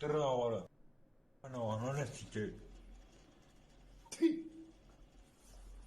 Getir havalı. Ana ananı sikeyim. Tüh.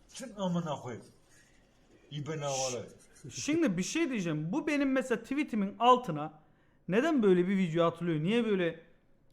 Sen amına koyayım. İben havalı. Şimdi bir şey diyeceğim. Bu benim mesela tweetimin altına neden böyle bir video atılıyor? Niye böyle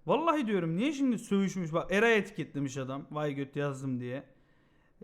Vallahi diyorum niye şimdi sövüşmüş bak Era etiketlemiş adam vay göt yazdım diye.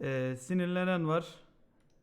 Ee, sinirlenen var.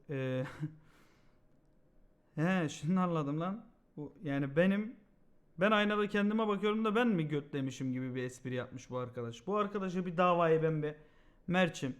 Ee, he şimdi anladım lan. Bu, yani benim ben aynada kendime bakıyorum da ben mi göt demişim gibi bir espri yapmış bu arkadaş. Bu arkadaşa bir davayı ben bir Merçim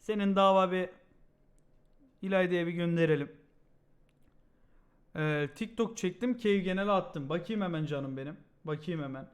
senin dava bir İlayda'ya bir gönderelim. Ee, TikTok çektim. Cave genele attım. Bakayım hemen canım benim. Bakayım hemen.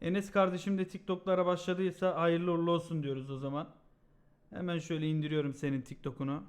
Enes kardeşim de TikTok'lara başladıysa hayırlı uğurlu olsun diyoruz o zaman. Hemen şöyle indiriyorum senin TikTok'unu.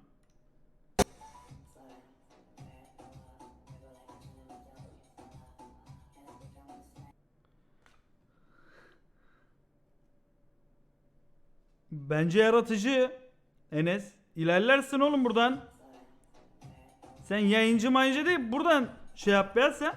Bence yaratıcı Enes. İlerlersin oğlum buradan. Sen yayıncı mayıncı değil buradan şey yap ya sen.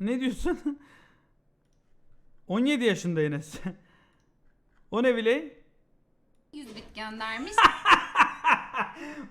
Ne diyorsun? 17 yaşında Enes. o ne biley? 100 bit göndermiş.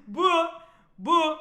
Bu bu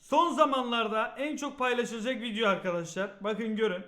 son zamanlarda en çok paylaşılacak video arkadaşlar. Bakın görün.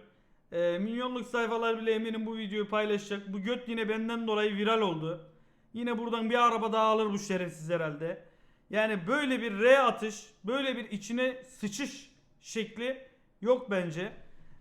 Ee, milyonluk sayfalar bile eminim bu videoyu paylaşacak. Bu göt yine benden dolayı viral oldu. Yine buradan bir araba daha alır bu şerefsiz herhalde. Yani böyle bir R atış, böyle bir içine sıçış şekli yok bence.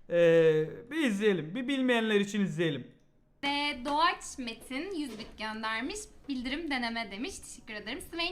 Ee, bir izleyelim. Bir bilmeyenler için izleyelim. Ve Doğaç Metin 100 bit göndermiş. Bildirim deneme demiş. Teşekkür ederim. Swain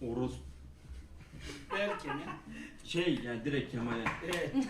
100 Oruz. Derken ya. Şey yani direkt Kemal'e. Evet.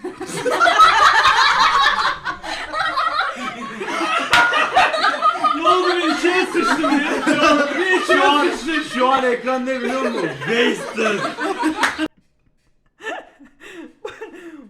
ne oldu bir içine sıçtım ya. Şu an, bir içine şu an, şu an ekran ne biliyor musun? Wasted.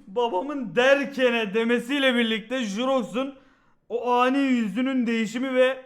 babamın derkene demesiyle birlikte Jurox'un o ani yüzünün değişimi ve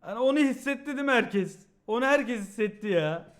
hani onu hissetti değil mi herkes? Onu herkes hissetti ya.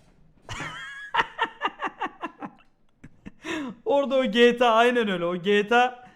Orada o GTA aynen öyle. O GTA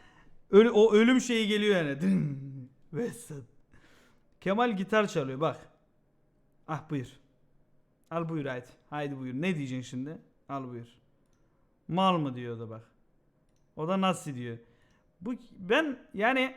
ölü, o ölüm şeyi geliyor yani. Dın. Kemal gitar çalıyor bak. Ah buyur. Al buyur haydi. Haydi buyur. Ne diyeceksin şimdi? Al buyur. Mal mı diyor da bak. O da nasıl diyor. Bu ben yani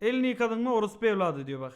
elini yıkadın mı orospu evladı diyor bak.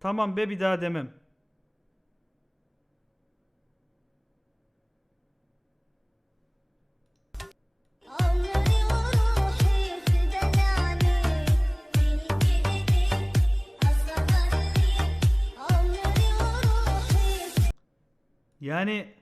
Tamam be bir daha demem. Yani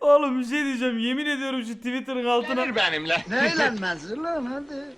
Oğlum bir şey diyeceğim. Yemin ediyorum şu Twitter'ın altına. Ne eğlenmez lan hadi.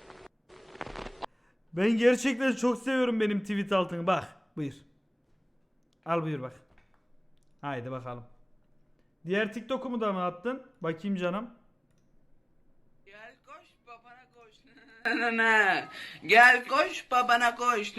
Ben gerçekten çok seviyorum benim tweet altını. Bak buyur. Al buyur bak. Haydi bakalım. Diğer TikTok'umu da mı attın? Bakayım canım. Gel koş babana koş. Ne, ne, ne. Gel koş babana koş.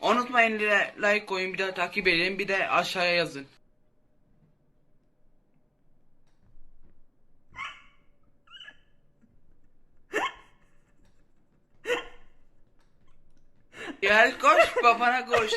Unutmayın like, koyun bir de takip edin bir de aşağıya yazın. Gel koş babana koş.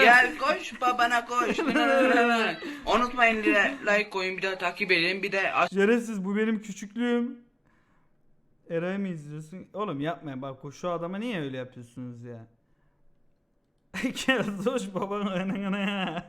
Gel koş babana koş. Unutmayın like koyun bir de takip edin bir de aşağıya Şerefsiz bu benim küçüklüğüm. Eray'ı mı izliyorsun? Oğlum yapmayın bak şu adama niye öyle yapıyorsunuz ya? Kerzoş babanın önüne.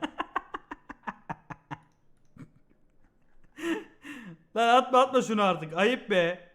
Lan atma atma şunu artık. Ayıp be.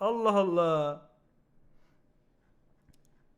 Allah Allah.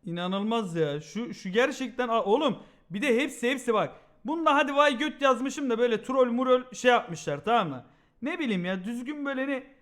İnanılmaz ya. Şu şu gerçekten oğlum bir de hepsi hepsi bak. Bunda hadi vay göt yazmışım da böyle troll murol şey yapmışlar tamam mı? Ne bileyim ya düzgün böyle ne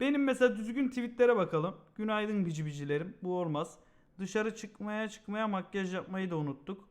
benim mesela düzgün tweetlere bakalım. Günaydın bici bicilerim. Bu olmaz. Dışarı çıkmaya çıkmaya makyaj yapmayı da unuttuk.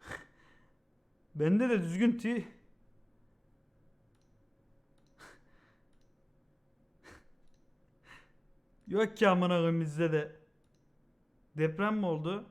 Bende de düzgün ti Yok ki amına koyayım bizde de. Deprem mi oldu?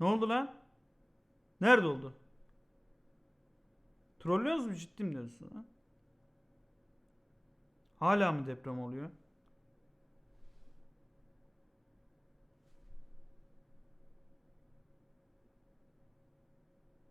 Ne oldu lan? Nerede oldu? Trollüyorsunuz mu ciddi mi diyorsun ha? Hala mı deprem oluyor?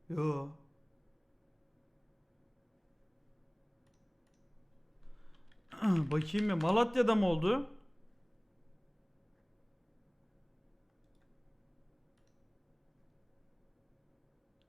Yo. Bakayım ya Malatya'da mı oldu?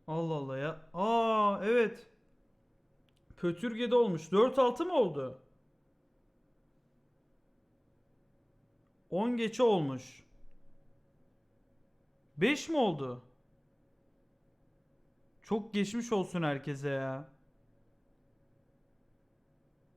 Allah Allah ya. Aa evet. Pötürge'de olmuş. 4-6 mı oldu? 10 geçe olmuş. 5 mi oldu? Çok geçmiş olsun herkese ya.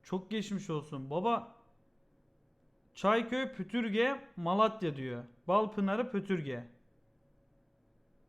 Çok geçmiş olsun. Baba Çayköy Pütürge Malatya diyor. Balpınarı Pütürge.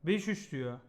5-3 diyor.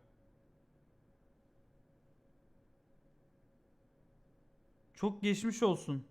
Çok geçmiş olsun.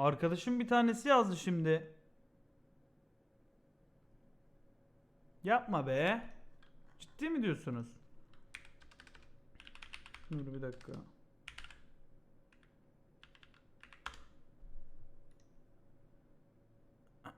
Arkadaşım bir tanesi yazdı şimdi. Yapma be. Ciddi mi diyorsunuz? Dur bir dakika.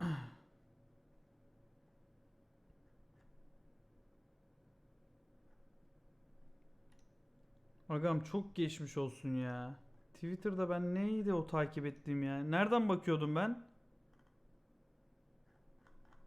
Agam çok geçmiş olsun ya. Twitter'da ben neydi o takip ettiğim ya? Nereden bakıyordum ben?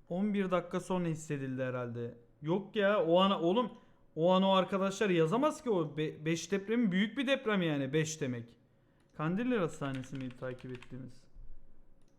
11 dakika sonra hissedildi herhalde. Yok ya o an oğlum o an o arkadaşlar yazamaz ki o 5 depremi büyük bir deprem yani 5 demek. Kandilli Hastanesi miydi takip ettiğimiz?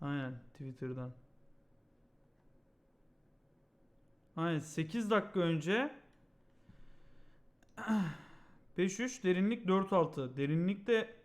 Aynen Twitter'dan. Aynen 8 dakika önce 5-3 derinlik 4-6. Derinlikte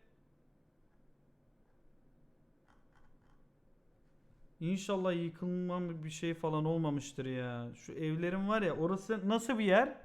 İnşallah yıkılma bir şey falan olmamıştır ya. Şu evlerin var ya orası nasıl bir yer?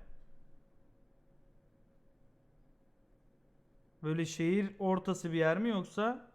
Böyle şehir ortası bir yer mi yoksa?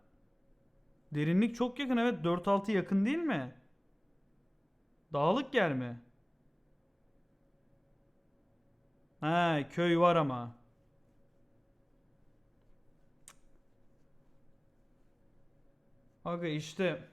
Derinlik çok yakın evet 4-6 yakın değil mi? Dağlık yer mi? He köy var ama. Aga işte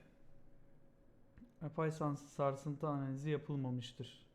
yapay sarsıntı analizi yapılmamıştır.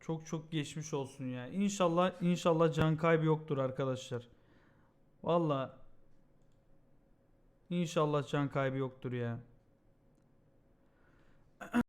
Çok çok geçmiş olsun ya. İnşallah inşallah can kaybı yoktur arkadaşlar. Valla İnşallah can kaybı yoktur ya.